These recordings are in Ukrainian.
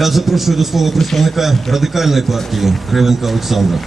Я запрошую до слова представника радикальної партії Кривенка Олександра.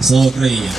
Слава Україні!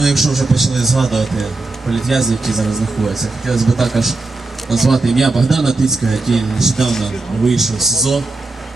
Ну, якщо вже почали згадувати політв'язнів, які зараз знаходяться, хотілося б також назвати ім'я Богдана Тицького, який нещодавно вийшов з СІЗО,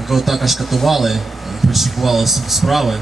якого також катували, е, пришикували справи.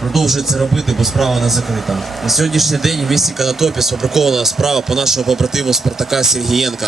Продовжує це робити, бо справа не закрита. На сьогоднішній день в місті Канатопі сфабрикована справа по нашому побратиму Спартака Сергієнка,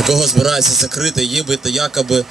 якого збираються закрити, єбити якоби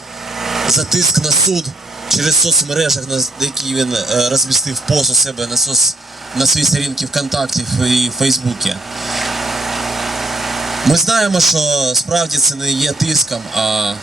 за тиск на суд через соцмережах, на які він е, розмістив пост у себе на соц на своїй сторінці ВКонтакті і Фейсбуці. Ми знаємо, що справді це не є тиском, а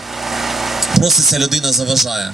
просто ця людина заважає.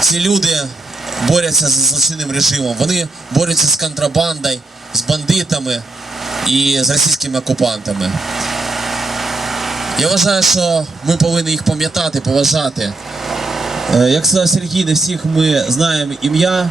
Ці люди борються з злочинним режимом, вони борються з контрабандою, з бандитами і з російськими окупантами. Я вважаю, що ми повинні їх пам'ятати, поважати. Е, Як сказав Сергій, не всіх ми знаємо ім'я.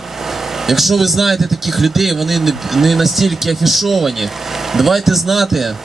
Якщо ви знаєте таких людей, вони не, настільки афішовані. Давайте знати,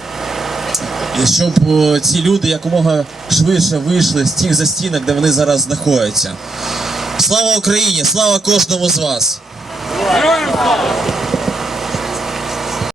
щоб е, ці люди якомога швидше вийшли з тих застінок, де вони зараз знаходяться. Слава Україні! Слава кожному з вас!